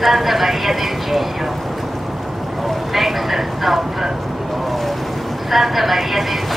Santa Maria del Giglio. Next stop. Santa Maria del Giglio.